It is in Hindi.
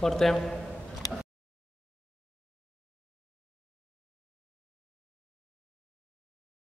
करते हैं